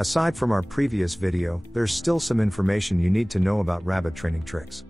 Aside from our previous video, there's still some information you need to know about rabbit training tricks.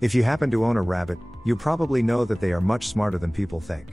If you happen to own a rabbit, you probably know that they are much smarter than people think.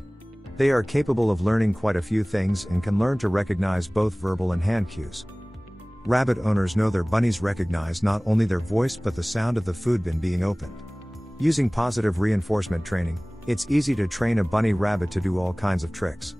They are capable of learning quite a few things and can learn to recognize both verbal and hand cues. Rabbit owners know their bunnies recognize not only their voice but the sound of the food bin being opened. Using positive reinforcement training, it's easy to train a bunny rabbit to do all kinds of tricks.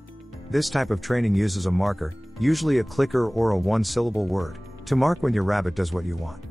This type of training uses a marker, usually a clicker or a one syllable word, to mark when your rabbit does what you want.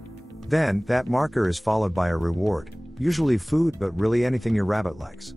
Then, that marker is followed by a reward, usually food but really anything your rabbit likes.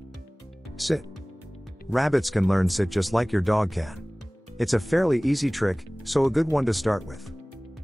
Sit. Rabbits can learn sit just like your dog can. It's a fairly easy trick, so a good one to start with.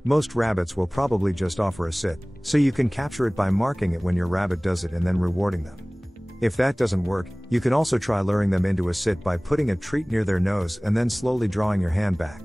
Most rabbits will probably just offer a sit, so you can capture it by marking it when your rabbit does it and then rewarding them. If that doesn't work, you can also try luring them into a sit by putting a treat near their nose and then slowly drawing your hand back.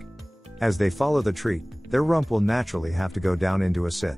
As they follow the treat, their rump will naturally have to go down into a sit.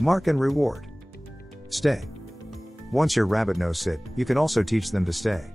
Mark and reward. Stay. Once your rabbit knows sit, you can also teach them to stay.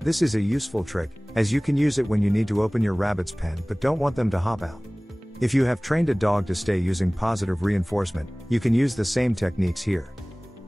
This is a useful trick, as you can use it when you need to open your rabbit's pen but don't want them to hop out. If you have trained a dog to stay using positive reinforcement, you can use the same techniques here.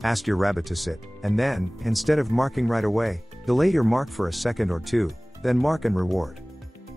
Ask your rabbit to sit, and then, instead of marking right away, delay your mark for a second or two, then mark and reward.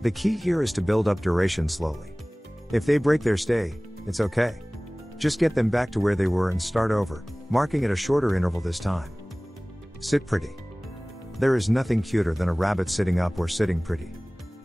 The key here is to build up duration slowly. If they break their stay, it's okay. Just get them back to where they were and start over, marking at a shorter interval this time. Sit pretty. There is nothing cuter than a rabbit sitting up or sitting pretty.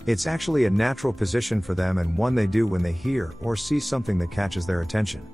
It's actually a natural position for them and one they do when they hear or see something that catches their attention.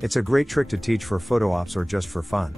It's a great trick to teach for photo ops or just for fun.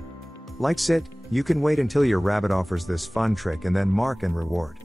Like sit, you can wait until your rabbit offers this fun trick and then mark and reward.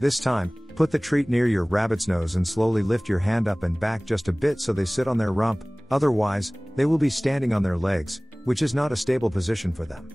This time, put the treat near your rabbit's nose and slowly lift your hand up and back just a bit so they sit on their rump, otherwise, they will be standing on their legs, which is not a stable position for them.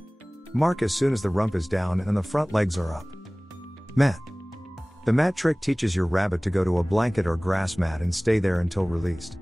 Mark as soon as the rump is down and the front legs are up. Mat. The mat trick teaches your rabbit to go to a blanket or grass mat and stay there until released.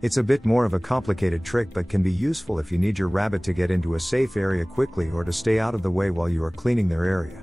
It's a bit more of a complicated trick but can be useful if you need your rabbit to get into a safe area quickly or to stay out of the way while you are cleaning their area.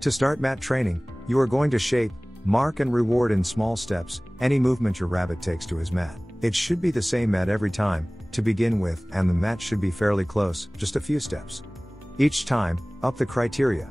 To start mat training, you are going to shape, mark and reward in small steps any movement your rabbit takes to his mat. It should be the same mat every time, to begin with, and the mat should be fairly close, just a few steps. Each time, up the criteria.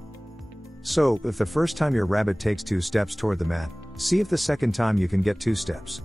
So, if the first time your rabbit takes two steps toward the mat, see if the second time you can get two steps.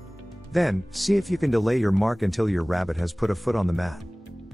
Then, see if you can delay your mark until your rabbit has put a foot on the mat.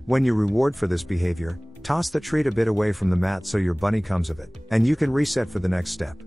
When you reward for this behavior, toss the treat a bit away from the mat so your bunny comes of it, and you can reset for the next step.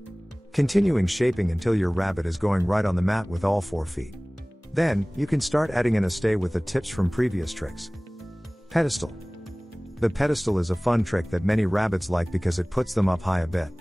Continuing shaping until your rabbit is going right on the mat with all four feet. Then, you can start adding in a stay with the tips from previous tricks. Pedestal. The pedestal is a fun trick that many rabbits like because it puts them up high a bit.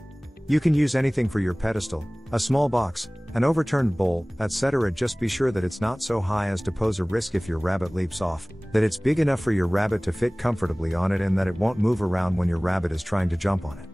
You can use anything for your pedestal, a small box, an overturned bowl, etc. Just be sure that it's not so high as to pose a risk if your rabbit leaps off, that it's big enough for your rabbit to fit comfortably on it and that it won't move around when your rabbit is trying to jump on it.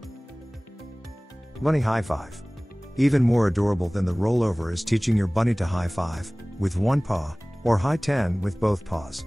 Bunny High Five. Even more adorable than the rollover is teaching your bunny to high five, with one paw, or high 10 with both paws.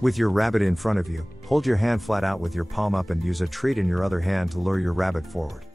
With your rabbit in front of you, hold your hand flat out with your palm up and use a treat in your other hand to lure your rabbit forward.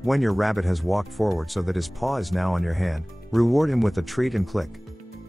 When your rabbit has walked forward so that his paw is now on your hand, reward him with a treat and click.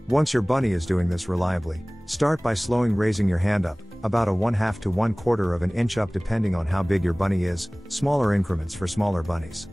Once your bunny is doing this reliably, start by slowing raising your hand up, about a 1 half to 1 quarter of an inch up depending on how big your bunny is, smaller increments for smaller bunnies.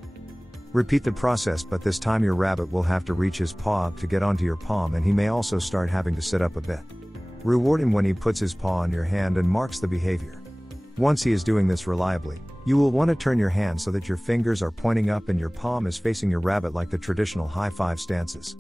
Repeat the process but this time your rabbit will have to reach his paw up to get onto your palm and he may also start having to sit up a bit. Reward him when he puts his paw on your hand and marks the behavior. Once he is doing this reliably, you will want to turn your hand so that your fingers are pointing up and your palm is facing your rabbit like the traditional high five stances.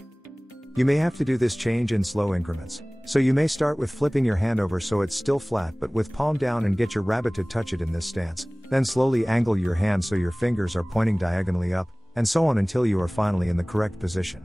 You may have to do this change in slow increments, so you may start with flipping your hand over so it's still flat but with palm down and get your rabbit to touch it in this stance, then slowly angle your hand so your fingers are pointing diagonally up, and so on until you are finally in the correct position.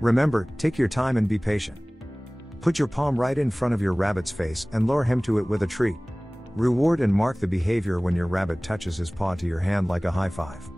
Remember, take your time and be patient. Put your palm right in front of your rabbit's face and lure him to it with a treat. Reward and mark the behavior when your rabbit touches his paw to your hand like a high five.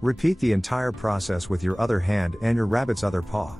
Repeat the entire process with your other hand and your rabbit's other paw.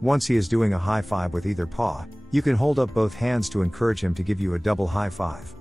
Once he is doing a high five with either paw, you can hold up both hands to encourage him to give you a double high five.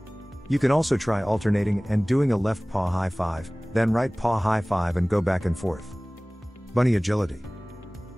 You can also try alternating and doing a left paw high five, then right paw high five and go back and forth. Bunny agility.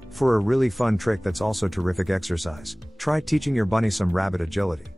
For a really fun trick that's also terrific exercise, try teaching your bunny some rabbit agility.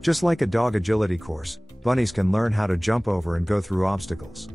Just like a dog agility course, bunnies can learn how to jump over and go through obstacles.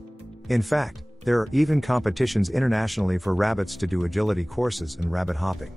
In fact, there are even competitions internationally for rabbits to do agility courses and rabbit hopping.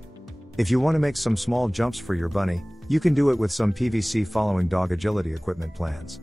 If you want to make some small jumps for your bunny, you can do it with some PVC following dog agility equipment plans.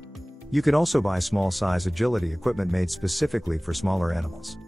You can also buy small size agility equipment made specifically for smaller animals.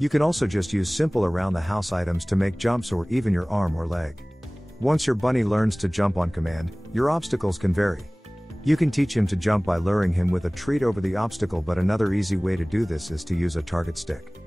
You can also just use simple around the house items to make jumps or even your arm or leg. Once your bunny learns to jump on command, your obstacles can vary. You can teach him to jump by luring him with a treat over the obstacle, but another easy way to do this is to use a target stick.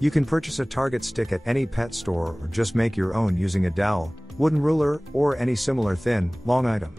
You can purchase a target stick at any pet store or just make your own using a dowel, wooden ruler, or any similar thin, long item.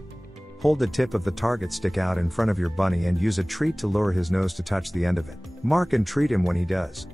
Hold the tip of the target stick out in front of your bunny and use a treat to lure his nose to touch the end of it. Mark and treat him when he does.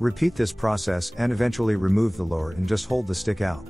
Repeat this process and eventually remove the lure and just hold the stick out.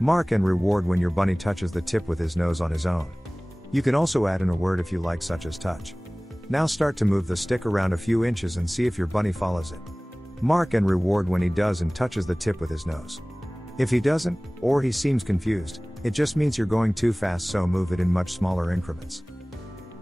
Mark and reward when your bunny touches the tip with his nose on his own. You can also add in a word if you like, such as touch. Now start to move the stick around a few inches and see if your bunny follows it. Mark and reward when he does and touches the tip with his nose. If he doesn't, or he seems confused, it just means you're going too fast, so move it in much smaller increments.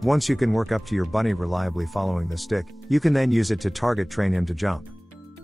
Once you can work up to your bunny reliably following the stick, you can then use it to target train him to jump.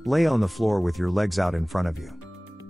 Lay on the floor with your legs out in front of you.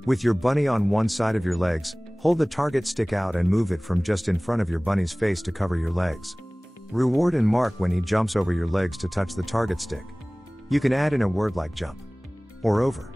With your bunny on one side of your legs, Hold the target stick out and move it from just in front of your bunny's face to cover your legs. Reward and mark when he jumps over your legs to touch the target stick. You can add in a word like jump or over.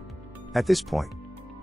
At this point,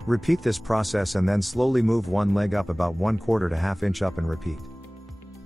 repeat this process and then slowly move one leg up about one quarter to half inch up and repeat.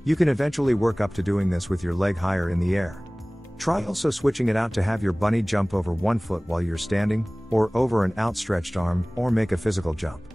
You can eventually work up to doing this with your leg higher in the air. Try also switching it out to have your bunny jump over one foot while you're standing, or over an outstretched arm, or make a physical jump.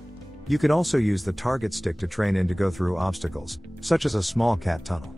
You can also use the target stick to train in to go through obstacles, such as a small cat tunnel.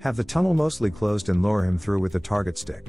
Have the tunnel mostly closed and lure him through with the target stick.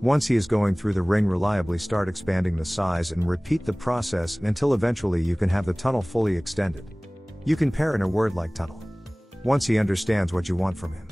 Once he is going through the ring, reliably start expanding the size and repeat the process until eventually you can have the tunnel fully extended. You can pair in a word like tunnel. Once he understands what you want from him.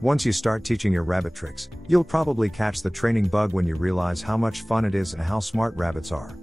Once you start teaching your rabbit tricks, you'll probably catch the training bug when you realize how much fun it is and how smart rabbits are.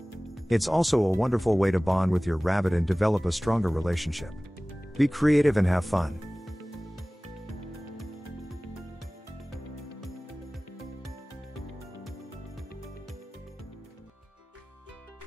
It's also a wonderful way to bond with your rabbit and develop a stronger relationship. Be creative and have fun.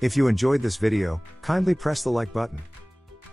If you enjoyed this video, kindly press the like button.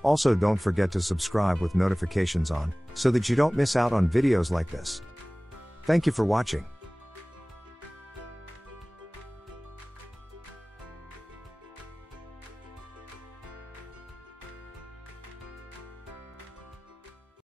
Also don't forget to subscribe with notifications on, so that you don't miss out on videos like this. Thank you for watching.